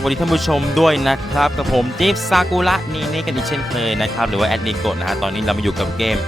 สวัสดีท่านผู้ชมด้วยนะครับกับผมจิ๊บซากุระนี่นี่กันอีกเช่นเคยนะครับหรือว่าแอดนิโกะนะฮะตอนนี้เรามาอยู่กับเกม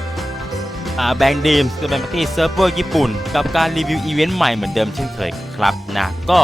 อ่าแบงดีมคือเป็นปาร์ตี้เซิร์ฟเวอร์ญี่ปุ่น กับการรีวิวอีเวนต์ใหม่เหมือนเดิมเช่นเคยครับนะก็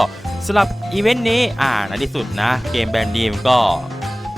สำหรับอีเวนต์นี้อ่าในที่สุดนะ เกมแบงดีมก็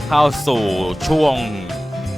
เข้าสู่ช่วง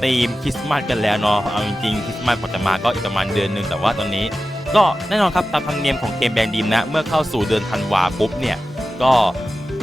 ธีมคริสต์มาสกันแล้วเนาะเอาจริงๆคริสต์มาสกว่าจะมาก็อีกประมาณเดือนหนึ่งแต่ว่าตอนนี้ ก็แน่นอนครับตามธรรมเนียมของเกมแบงดีมนะเมื่อเข้าสู่เดือนธันวาปุ๊บเนี่ยก็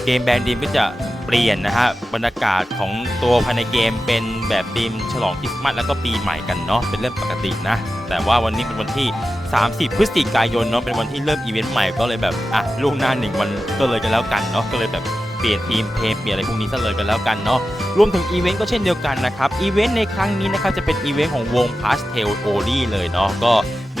เกมแบนด์ดีมก็จะเปลี่ยนนะฮะบรรยากาศของตัวภายในเกมเป็นแบบธีมฉลองคริสต์มาสแล้วก็ปีใหม่กันเนาะเป็นเรื่องปกตินะ แต่ว่าวันนี้เป็นวันที่ 30 พฤศจิกายนเนาะเป็นวันที่เริ่มอีเวนต์ใหม่ก็เลยแบบอะล่วงหน้าหนึ่งวันก็เลยกันแล้วกันเนาะก็เลยแบบเปลี่ยนทีมเพลย์เปลี่ยนอะไรพวกนี้ซะเลยกันแล้วกันเนาะรวมถึงอีเวนต์ก็เช่นเดียวกันนะครับอีเวนต์ในครั้งนี้นะครับจะเป็นอีเวนต์ของวง Pastel o l y เลยเนาะก็ เ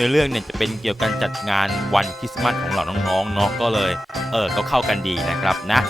นื้อเรื่องเนี่ยจะเป็นเกี่ยวกับจัดงานวันคริสต์มาสของเหล่าน้องๆเนาะก็เลยเออก็เข้ากันดีนะครับนะ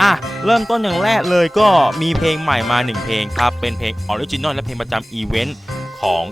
อะเริ่มต้นอย่างแรกเลยก็มีเพลงใหม่มา 1 เพลงครับ เป็นเพลงออริจินอลและเพลงประจำอีเวนต์ของ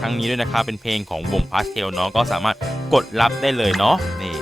ครั้งนี้ด้วยนะครับเป็นเพลงของวงพาสเทลเนาะก็สามารถกดรับได้เลยเนาะนี่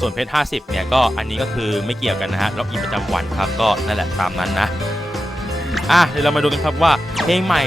ส่วนเพชร50 เนี่ยก็อันนี้ก็คือไม่เกี่ยวกันนะฮะล็อกอินประจำวันครับก็นั่นแหละตามนั้นนะอะเดี๋ยวเรามาดูกันครับว่าเพลงใหม่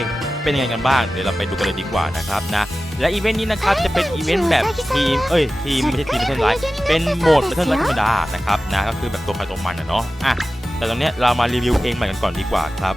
เป็นยังไงกันบ้างเดี๋ยวเราไปดูกันเลยดีกว่านะครับนะและอีเวนต์นี้นะครับจะเป็นอีเวนต์แบบทีมเอ้ยทีมไม่ใช่ทีมไม่ใช่ไลฟ์เป็นโหมดไม่ใช่ไลฟ์ธรรมดานะครับนะก็คือแบบตัวใครตัวมันนะเนาะอะแต่ตอนเนี้ยเรามารีวิวเพลงใหม่กันก่อนดีกว่าครับ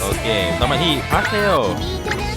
โอเคต่อมาที่พาสเทล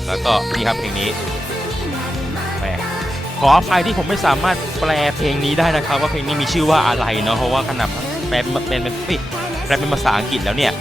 แล้วก็นี่ครับเพลงนี้แหมขออภัยที่ผมไม่สามารถแปลเพลงนี้ได้นะครับ ว่าเพลงนี้มีชื่อว่าอะไรเนาะเพราะว่าขนาดแปลเป็นเป็นเป็นปิดแปลเป็นภาษาอังกฤษแล้วเนี่ย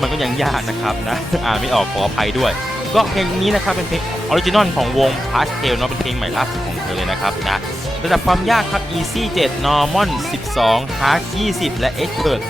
มันก็ยังยากนะครับนะอ่านไม่ออกขออภัยด้วย ก็เพลงนี้นะครับเป็นเพลงออริจินอลของวงฮาร์คเทลเนาะเป็นเพลงใหม่ล่าสุดของเธอเลยนะครับนะระดับความยากครับ Easy 7 Normal 12 Hard 20 และ Expert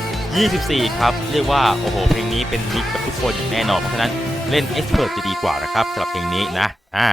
24 ครับ เรียกว่า โอ้โห เพลงนี้เป็นมิกกับทุกคนแน่นอน เพราะฉะนั้นเล่น Expert จะดีกว่านะครับสำหรับเพลงนี้นะ อ่า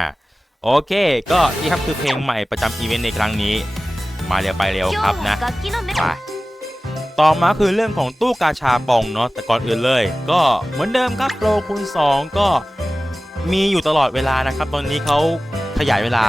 โอเค ก็ที่ครับคือเพลงใหม่ประจำอีเวนต์ในครั้งนี้ มาเร็วไปเร็วครับนะ ไป ต่อมาคือเรื่องของตู้กาชาปองเนาะแต่ก่อนอื่นเลย ก็เหมือนเดิมครับโปรคูณ2 ก็มีอยู่ตลอดเวลานะครับ ตอนนี้เขาขยายเวลา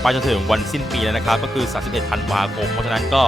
ไปจนถึงวันสิ้นปีแล้วนะครับ ก็คือ 31ธันวาคมเพราะฉะนั้นก็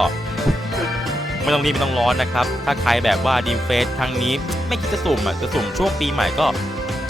ไม่ต้องรีบไม่ต้องร้อนนะครับ ถ้าใครแบบว่าดีมเฟสครั้งนี้ไม่คิดจะสุ่มอะจะสุ่มช่วงปีใหม่ก็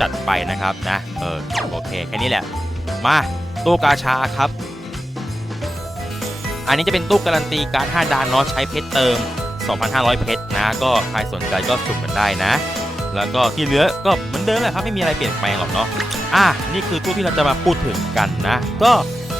จัดไปนะครับนะเออโอเคแค่นี้แหละ มาตู้กาชาครับ อันนี้จะเป็นตู้การันตีการ5ดานเนาะใช้เพชรเติม 2,500 เพชรนะ ก็ใครสนใจก็สุ่มกันได้นะ แล้วก็ที่เหลือก็เหมือนเดิมแหละครับไม่มีอะไรเปลี่ยนแปลงหรอกเนาะอะนี่คือตู้ที่เราจะมาพูดถึงกันนะ ก็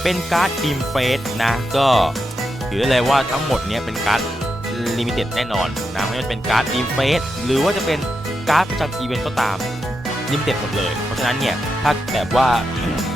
เป็นการ์ดดิมเฟสนะ ก็ถือได้เลยว่าทั้งหมดเนี้ยเป็นการ์ดลิมิเต็ดแน่นอนนะไม่ว่าจะเป็นการ์ดดิมเฟสหรือว่าจะเป็นการ์ดประจำอีเวนต์ก็ตามลิมิเต็ดหมดเลย เพราะฉะนั้นเนี่ยถ้าแบบว่า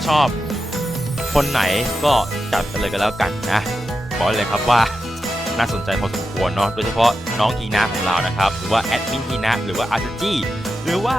ชอบคนไหนก็จัดไปเลยกันแล้วกันนะบอกเลยครับว่า น่าสนใจพอสมควรเนาะโดยเฉพาะน้องอีนาของเรานะครับหรือว่าแอดมินอีนาหรือว่าอาร์จีหรือว่า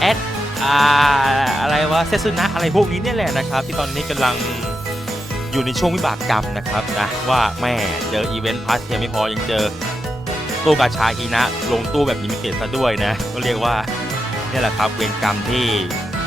แอดอะไรวะเซซุนะอะไรพวกนี้เนี่ยแหละนะครับที่ตอนนี้กำลังอยู่ในช่วงวิบากกรรมนะครับนะว่าแม่เจออีเวนต์พาสเทลไม่พอยังเจอตู้กาชาอีนะลงตู้แบบลิมิเต็ดซะด้วยนะก็เรียกว่าเนี่ยแหละครับเวรกรรมที่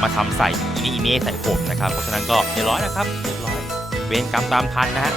มาทำใส่อีนี่อีเน่ใส่ผมนะครับเพราะฉะนั้นก็เรียบร้อยนะครับเรียบร้อยเวรกรรมตามทันนะฮะ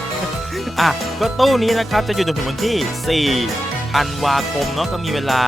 อะก็ตู้นี้นะครับจะอยู่จนถึงวันที่4ธันวาคมเนาะก็มีเวลา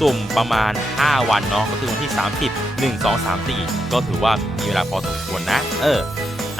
สุ่มประมาณ 5 วันเนาะก็คือวันที่ 30 1 2 3 4 ก็ถือว่ามีเวลาพอสมควรนะ เออ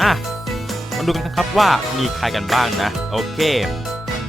อะมาดูกันนะครับว่ามีใครกันบ้างนะ โอเค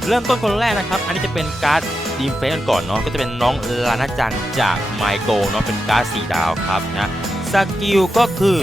เริ่มต้นคนแรกนะครับ อันนี้จะเป็นการ์ดดีมเฟสกันก่อนเนาะก็จะเป็นน้องลานาจังจากไมโกเนาะเป็นการ์ดสีดาวครับนะสกิลก็คือ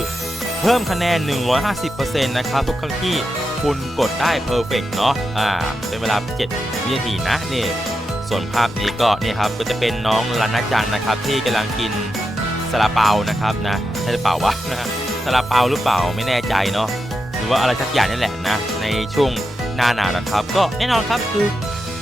เพิ่มคะแนน 150%นะครับทุกครั้งที่ คุณกดได้ Perfect เนาะอ่าเป็นเวลา 7 วินาทีนะนี่ส่วนภาพนี้ก็นี่ครับก็จะเป็นน้องลานาจังนะครับ ที่กำลังกินซาลาเปานะครับนะใช่หรือเปล่าวะนะซาลาเปาหรือเปล่าไม่แน่ใจเนาะหรือว่าอะไรสักอย่างนี่แหละนะ ในช่วงหน้าหนาวนะครับ ก็แน่นอนครับคือ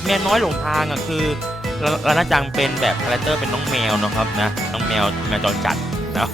แมวน้อยหลงทางอะคือลานาจังเป็นแบบคาแรคเตอร์เป็นน้องแมวนะครับนะน้องแมวแมวจรจัดนะ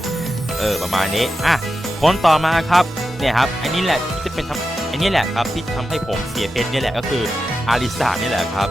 เออประมาณนี้อะคนต่อมาครับ เนี่ยครับอันนี้แหละที่จะเป็นทำอันนี้แหละครับที่ทำให้ผมเสียเพชรเนี่ยแหละก็คืออาริสานี่แหละครับ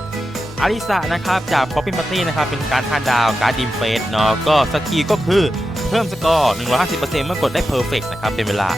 อาริสานะครับจากป๊อปปี้ปาร์ตี้นะครับเป็นการท่าดาวการ์ดดิมเฟสเนาะก็สกีก็คือเพิ่มสกอร์ 150%เมื่อกดได้เพอร์เฟกนะครับเป็นเวลา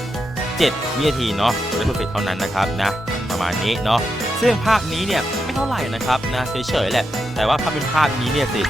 7 วินาทีเนาะกดได้เพอร์เฟกเท่านั้นนะครับนะประมาณนี้เนาะซึ่งภาคนี้เนี่ยไม่เท่าไหร่นะครับนะเฉยๆแหละแต่ว่าถ้าเป็นภาพนี้เนี่ยสิ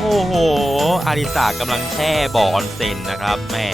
โอ้โห อาริสากำลังแช่บ่อออนเซ็นนะครับแม่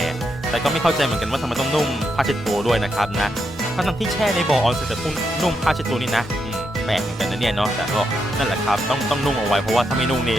แต่ก็ไม่เข้าใจเหมือนกันว่าทำไมต้องนุ่มผ้าเช็ดตัวด้วยนะครับนะทั้งที่แช่ในบ่อออนเซ็นแต่พุ่งนุ่มผ้าเช็ดตัวนี่นะแปลกเหมือนกันนะเนี่ยเนาะแต่ก็นั่นแหละครับต้องต้องนุ่งเอาไว้เพราะว่าถ้าไม่นุ่งนี่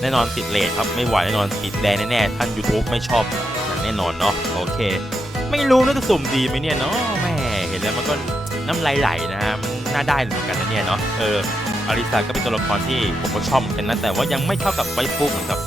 แน่นอนติดเลทครับไม่ไหวแน่นอนติดแดงแน่ๆท่าน YouTube ไม่ชอบอย่างแน่นอนเนาะโอเค ไม่รู้นะจะสุ่มดีไหมเนี่ยเนาะแม่เห็นแล้วมันก็น้ำลายไหลนะฮะมันน่าได้เหมือนกันนะเนี่ยเนาะเออ อาริสาก็เป็นตัวละครที่ผมก็ชอบเหมือนกันนะแต่ว่ายังไม่เท่ากับไวฟุกเหมือนกับ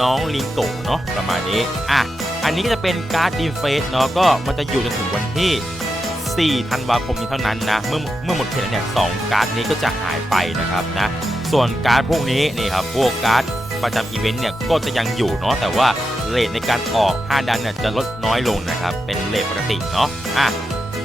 น้องลิงโกเนาะประมาณนี้อะอันนี้ก็จะเป็นการ์ดดีเฟสเนาะก็มันจะอยู่จนถึงวันที่ 4 ธันวาคมนี้เท่านั้นนะเมื่อเมื่อหมดเขตแล้วเนี่ยสองการ์ดนี้ก็จะหายไปนะครับนะส่วนการ์ดพวกนี้นี่ครับพวกการ์ดประจำอีเวนต์เนี่ยก็จะยังอยู่เนาะแต่ว่าเลทในการออก 5 ดันเนี่ยจะลดน้อยลงนะครับเป็นเลทปกติเนาะอะ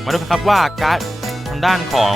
มาดูกันครับว่าการ์ดทางด้านของ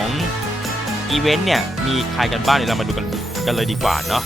อีเวนต์เนี่ยมีใครกันบ้างเดี๋ยวเรามาดูกันกันเลยดีกว่าเนาะ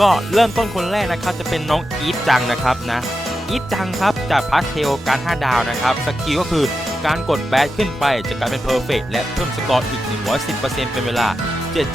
ก็เริ่มต้นคนแรกนะครับจะเป็นน้องอีฟจังนะครับนะอีฟจังครับจากพาสเทลการ 5 ดาวนะครับสกิลก็คือการกดแบดขึ้นไปจะกลายเป็นเพอร์เฟกและเพิ่มสกอร์อีก 110%เป็นเวลา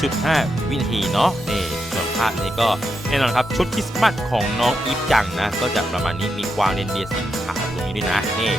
7.5 วินาทีเนาะนี่ส่วนภาพนี้ก็แน่นอนครับชุดคริสต์มาสของน้องอีฟจังนะก็จะประมาณนี้มีกวางเรนเดียสีขาวตรงนี้ด้วยนะนี่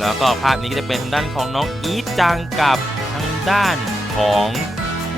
แล้วก็ภาพนี้ก็จะเป็นทางด้านของน้องอีฟจังกับทางด้านของ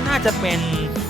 น่าจะเป็น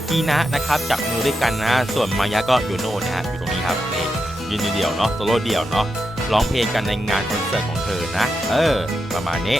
ทีนะนะครับจับมือด้วยกันนะ ส่วนมายะก็ยูโน่นะฮะอยู่ตรงนี้ครับนี่ยืนเดี่ยวเนาะโซโล่เดี่ยวเนาะร้องเพลงกันในงานคอนเสิร์ตของเธอนะ เออ ประมาณนี้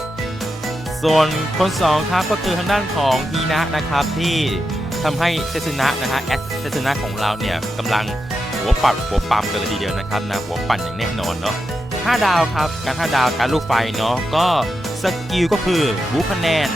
ส่วนคนสองครับก็คือทางด้านของฮีนะนะครับที่ทำให้เซซุนะนะฮะแอดเซซุนะของเราเนี่ยกำลังหัวปัดหัวปั๊มกันเลยทีเดียวนะครับนะหัวปั่นอย่างแน่นอนเนาะ5ดาวครับการ5ดาวการลูกไฟเนาะก็สกิลก็คือบูคะแนน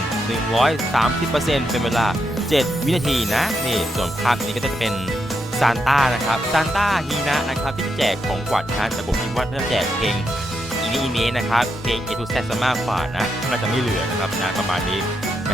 130%เป็นเวลา 7 วินาทีนะนี่ส่วนภาพนี้ก็จะเป็นซานต้านะครับซานต้าฮีนะนะครับที่จะแจกของขวัญนะแต่ผมคิดว่าน่าจะแจกเพลงอีนี้อีนี้นะครับเพลงเอทูแซซะมากกว่านะน่าจะไม่เหลือนะครับนะประมาณนี้แหม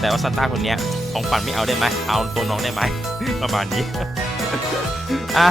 แต่ว่าซันต้าคนนี้ของขวัญไม่เอาได้ไหมเอาตัวน้องได้ไหมประมาณนี้อะ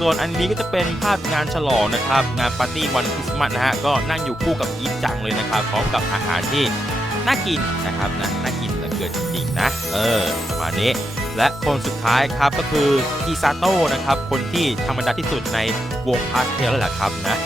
ส่วนอันนี้ก็จะเป็นภาพงานฉลองนะครับ งานปาร์ตี้วันคริสต์มาสนะฮะก็นั่งอยู่คู่กับอีฟจังเลยนะครับพร้อมกับอาหารที่ น่ากินนะครับนะน่ากินเหลือเกินจริงๆนะเออประมาณนี้ และคนสุดท้ายครับก็คือกิซาโต้นะครับคนที่ธรรมดาที่สุดในวงพาสเทลแล้วแหละครับนะ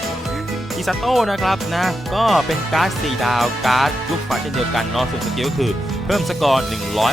อิซาโต้นะครับนะก็เป็นการ์ด4ดาวการ์ดลูกไฟเช่นเดียวกันเนาะส่วนสกิลก็คือเพิ่มสกอร์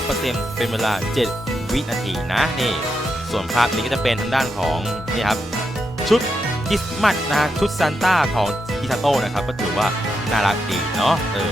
100%เป็นเวลา 7 วินาทีนะนี่ส่วนภาพนี้ก็จะเป็นทางด้านของนี่ครับชุดคริสต์มาสนะฮะชุดซานต้าของอิซาโต้นะครับก็ถือว่าน่ารักดีเนาะเออ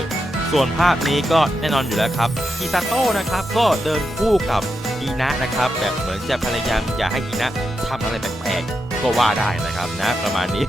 ส่วนภาพนี้ก็แน่นอนอยู่แล้วครับอิซาโต้นะครับก็เดินคู่กับอีนะนะครับแบบเหมือนจะพยายามอย่าให้อีนะทำอะไรแปลกๆก็ว่าได้นะครับนะประมาณนี้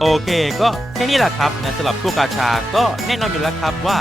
โอเคก็แค่นี้แหละครับนะสำหรับตู้กาชาก็แน่นอนอยู่แล้วครับว่า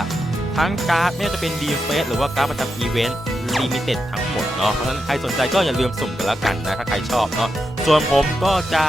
ทั้งการ์ดไม่ว่าจะเป็นดีเฟสหรือว่าการ์ดประจำอีเวนต์ลิมิเต็ดทั้งหมดเนาะเพราะฉะนั้นใครสนใจก็อย่าลืมสุ่มกันแล้วกันนะถ้าใครชอบเนาะส่วนผมก็จะ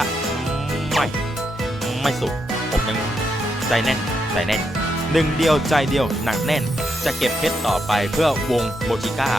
ไม่ไม่สุ่มผมยังใจแน่นใจแน่น หนึ่งเดียวใจเดียวหนักแน่น จะเก็บเพชรต่อไปเพื่อวงโบจิก้า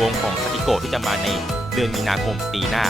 วงของสติโกที่จะมาในเดือนมีนาคมปีหน้า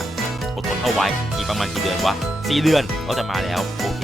อดทนเอาไว้อีกประมาณกี่เดือนวะสี่เดือนก็จะมาแล้วโอเค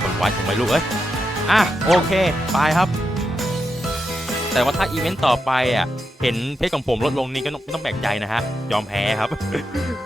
คนไว้ผมไว้ลูกเอ้ยอะโอเคไปครับ แต่ว่าถ้าอีเวนต์ต่อไปอะเห็นเพจของผมลดลงนี่ก็ไม่ต้องแปลกใจนะฮะ ยอมแพ้ครับ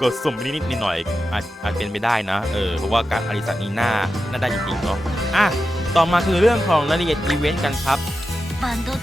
กดสุ่มไปนิดหน่อยอาจอาจเป็นไปได้นะ เออ เพราะว่าการอาริสักนีน่าน่าได้จริงๆเนาะ อะ ต่อมาคือเรื่องของรายละเอียดอีเวนต์กันครับ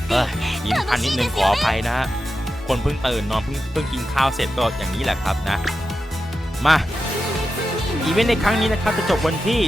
เออยิ้มพันนิดนึงขออภัยนะฮะคนเพิ่งตื่นนอนเพิ่งเพิ่งกินข้าวเสร็จก็อย่างนี้แหละครับนะ มาอีเวนต์ในครั้งนี้นะครับจะจบวันที่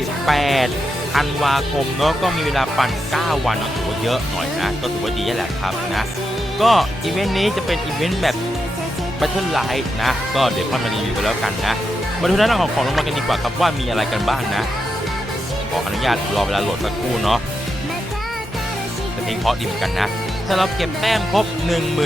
8 ธันวาคมเนาะก็มีเวลาปั่น 9 วันเนาะถือว่าเยอะหน่อยนะ ก็ถือว่าดีแหละครับนะ ก็อีเวนต์นี้จะเป็นอีเวนต์แบบบัตเทิลไลท์นะ ก็เดี๋ยวค่อยมารีวิวกันแล้วกันนะมาดูด้านของของลงมากันดีกว่าครับว่ามีอะไรกันบ้างนะ ออนุญาตรอเวลาโหลดสักครู่เนาะแต่เพลงเพราะดีเหมือนกันนะ ถ้าเราเก็บแต้มครบ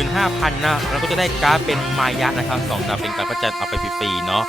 15,000 นะ เราก็จะได้การ์ดเป็นมายะนะครับสองดาวเป็นการดประจันเอาไปฟรีๆเนาะ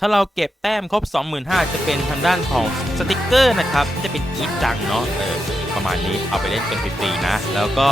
ถ้าเราเก็บแต้มครบ 25,000 จะเป็นทางด้านของสติกเกอร์นะครับจะเป็นอีฟจังเนาะเออประมาณนี้เอาไปเล่นกันฟรีๆนะ แล้วก็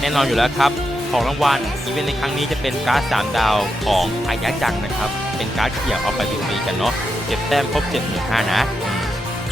แน่นอนอยู่แล้วครับของรางวัลอีเวนต์ในครั้งนี้จะเป็นการ์ด3ดาวของอายะจังนะครับ เป็นการ์ดเขียวเอาไปฟรีๆกันเนาะเก็บแต้มครบ 75,000 นะ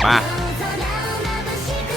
มา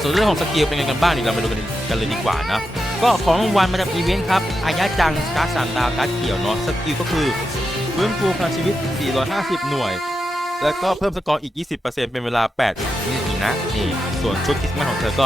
ส่วนเรื่องของสกิลเป็นไงกันบ้างนี่เรามาดูกันกันเลยดีกว่านะ ก็ของรางวัลมาจากอีเวนต์ครับ อายะจังการ์ดสามดาวการ์ดเขียวเนาะ สกิลก็คือฟื้นฟูพลังชีวิต 450 หน่วย แล้วก็เพิ่มสกอร์อีก 20%เป็นเวลา8วินาทีนะ นี่ ส่วนชุดคริสต์มาสของเธอก็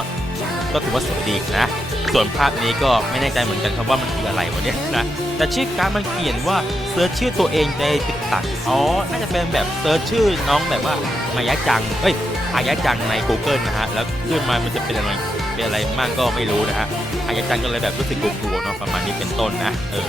ก็ถือว่าสวยดีนะ ส่วนภาพนี้ก็ไม่แน่ใจเหมือนกันครับว่ามันคืออะไรวะเนี่ยนะ แต่ชื่อการดมันเขียนว่าเซิร์ชชื่อตัวเองในติ๊กตักอ๋อ น่าจะเป็นแบบเซิร์ชชื่อน้องแบบว่ามายะจัง เอ้ย อายะจังใน Google นะฮะ แล้วขึ้นมามันจะเป็นอะไรเป็นอะไรมากก็ไม่รู้นะฮะอายะจังก็เลยแบบรู้สึกกลัวๆเนาะประมาณนี้เป็นต้นนะเออ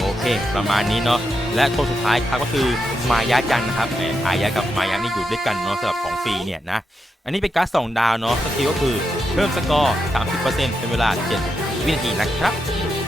โอเค ประมาณนี้เนาะและคนสุดท้ายครับก็คือมายะจังนะครับอายะกับมายะนี่อยู่ด้วยกันเนาะสำหรับของฟรีเนี่ยนะอันนี้เป็นการ์ดสองดาวเนาะสกิลก็คือเพิ่มสกอร์ 30%เป็นเวลา 7 วินาทีนะครับ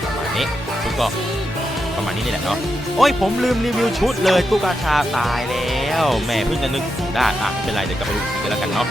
ประมาณนี้ชุดก็ ประมาณนี้นี่แหละเนาะโอ้ยผมลืมรีวิวชุดเลยตุ๊กาชาตายแล้วแม่เพิ่งจะนึกได้อะไม่เป็นไรเดี๋ยวกลับไปดูอีกแล้วกันเนาะ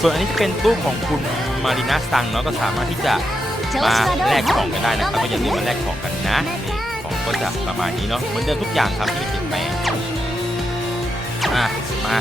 ส่วนอันนี้จะเป็นตู้ของคุณมารินาซังเนาะก็สามารถที่จะมาแลกของกันได้นะครับก็อย่าลืมมาแลกของกันนะนี่ของก็จะประมาณนี้เนาะเหมือนเดิมทุกอย่างครับที่เปลี่ยนแปลงอะมา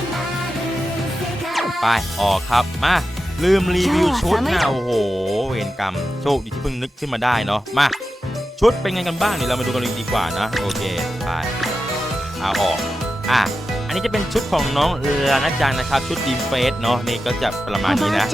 ไปออกครับมาลืมรีวิวชุดนะโอ้โหเวรกรรมโชคดีที่เพิ่งนึกขึ้นมาได้เนาะมา ชุดเป็นไงกันบ้างเนี่ยเรามาดูกันเลยดีกว่านะโอเคไปเอาออกอะอันนี้จะเป็นชุดของน้องลานาจังนะครับ ชุดดีเฟสเนาะนี่ก็จะประมาณนี้นะ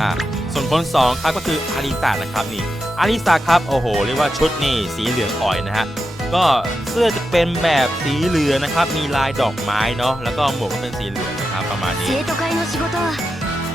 อะส่วนคนสองครับก็คืออาริสานะครับนี่อาริสาครับโอ้โหเรียกว่าชุดนี่สีเหลืองอ่อยนะฮะก็เสื้อจะเป็นแบบสีเหลืองนะครับ มีลายดอกไม้เนาะแล้วก็หมวกก็เป็นสีเหลืองนะครับประมาณนี้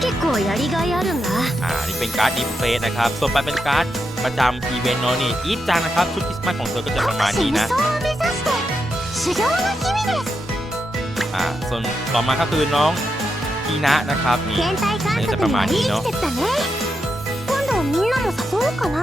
結構やりがいあるんだ อ่านี่เป็นการ์ดดิฟเฟสนะครับส่วนไปเป็นการ์ดประจำอีเวนต์เนาะนี่อีฟจังนะครับชุดคริสต์มาสของเธอก็จะประมาณนี้นะ 無双を目指して修行の日々です อ่าส่วนต่อมาก็คือน้องกีนะนะครับนี่ 天体観測にはいい季節だね今度みんなも誘おうかな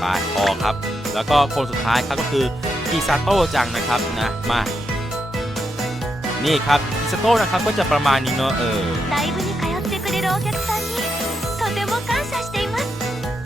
ไปออกครับ แล้วก็คนสุดท้ายครับก็คือกิซาโต้จังนะครับนะมา นี่ครับกิซาโต้นะครับก็จะประมาณนี้เนาะเออ ライブに通ってくれ るお客さんにとても感謝しています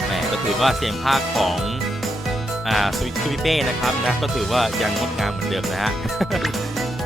แหมก็ถือว่าเสียงภาคของอ่าสวิสวิเป้นะครับนะก็ถือว่ายังงดงามเหมือนเดิมนะฮะ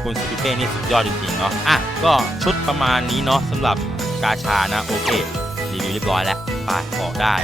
คุณสวิเป้นี่สุดยอดจริงๆเนาะอ่ะก็ชุดประมาณนี้เนาะสำหรับกาชานะโอเครีวิวเรียบร้อยแล้วไปออกได้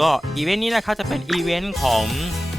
ก็อีเวนต์นี้นะครับจะเป็นอีเวนต์ของ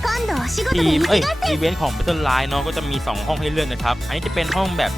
今度お仕事 ที で ม 見 เอ้ย 違って อีเวนต์ของ Battle Line เนาะก็จะมี 2 ห้องให้เลือกนะครับ อันนี้จะเป็นห้องแบบ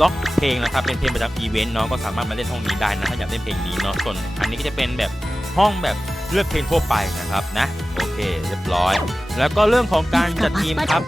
ล็อกเพลงนะครับเป็นเพลงประจำอีเวนต์เนาะก็สามารถมาเล่นห้องนี้ได้นะถ้าอยากเล่นเพลงนี้เนาะส่วนอันนี้ก็จะเป็นแบบห้องแบบเลือกเพลงทั่วไปนะครับนะโอเคเรียบร้อย แล้วก็เรื่องของการจัดทีมครับ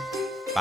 ไป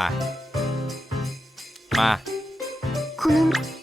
มา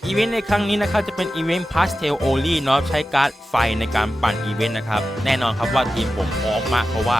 อีเวนต์ในครั้งนี้นะครับจะเป็นอีเวนต์ Pastel Only เนาะใช้การ์ดไฟในการปั่นอีเวนต์นะครับแน่นอนครับว่าทีมผมพร้อมมากเพราะว่า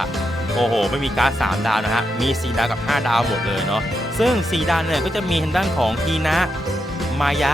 โอ้โห ไม่มีการ์ด3ดาวนะฮะ มี 4 ดาวกับ 5 ดาวหมดเลยเนาะ ซึ่ง 4 ดาวเนี่ยก็จะมีทางด้านของทีนะ มายะ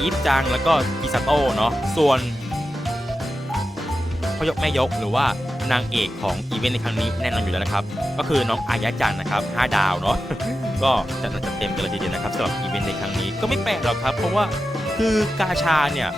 อีฟจังแล้วก็กิซาโต้เนาะส่วนพยกแม่ยกหรือว่านางเอกของอีเวนต์ในครั้งนี้แน่นอนอยู่แล้วนะครับ ก็คือน้องอายะจังนะครับ 5 ดาวเนาะก็จัดจัดเต็มกันเลยทีเดียวนะครับสำหรับอีเวนต์ในครั้งนี้ก็ไม่แปลกหรอกครับ เพราะว่าคือกาชาเนี่ย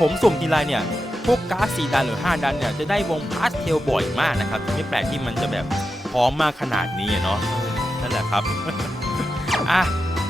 ผมสุ่มทีไรเนี่ยพวกการ์ดสีดันหรือ 5ดันเนี่ยจะได้วงพาสเทลบ่อยมากนะครับไม่แปลกที่มันจะแบบพร้อมมากขนาดนี้เนาะนั่นแหละครับอะ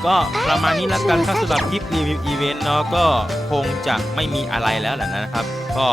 ก็ประมาณนี้แล้วกันครับสำหรับคลิปรีวิวอีเวนต์เนาะก็คงจะไม่มีอะไรแล้วแหละนะครับ ก็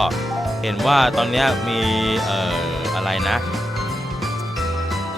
เห็นว่าตอนนี้มีเอ่ออะไรนะ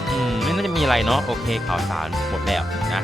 อืมไม่น่าจะมีอะไรเนาะโอเคข่าวสารหมดแล้วนะ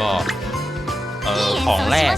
ก็เอ่อของแรก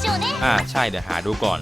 อ่าใช่เดี๋ยวหาดูก่อน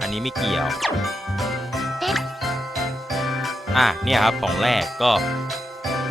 อันนี้ไม่เกี่ยวอะเนี่ยครับของแรกก็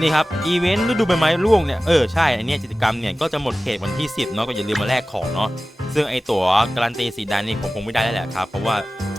นี่ครับอีเวนต์ฤดูใบไม้ร่วงเนี่ยเออใช่อันเนี้ยกิจกรรมเนี่ยก็จะหมดเขตวันที่ 10เนาะก็อย่าลืมมาแลกของเนาะซึ่งไอตั๋วการันตีสีแดงนี่ผมคงไม่ได้แล้วแหละครับเพราะว่า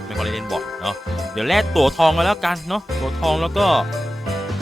ไม่ค่อยได้เล่นบอยเนาะเดี๋ยวแลกตั๋วทองกันแล้วกันเนาะตั๋วทองแล้วก็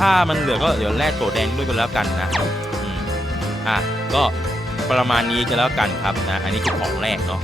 ถ้ามันเหลือก็เดี๋ยวแลกตั๋วแดงด้วยกันแล้วกันนะอะก็ประมาณนี้กันแล้วกันครับนะอันนี้คือของแรกเนาะ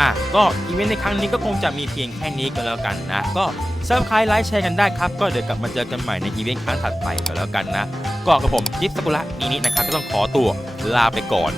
อะก็อีเวนต์ในครั้งนี้ก็คงจะมีเพียงแค่นี้ก็แล้วกันนะ ก็ซับสไครต์ไลค์แชร์กันได้ครับ ก็เดี๋ยวกลับมาเจอกันใหม่ในอีเวนต์ครั้งถัดไปก็แล้วกันนะ ก็กับผมจิ๊บสกุระนี้นะครับก็ต้องขอตัวลาไปก่อน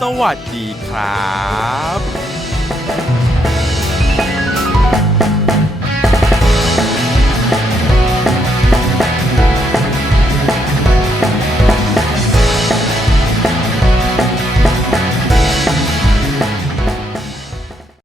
สวัสดีครับ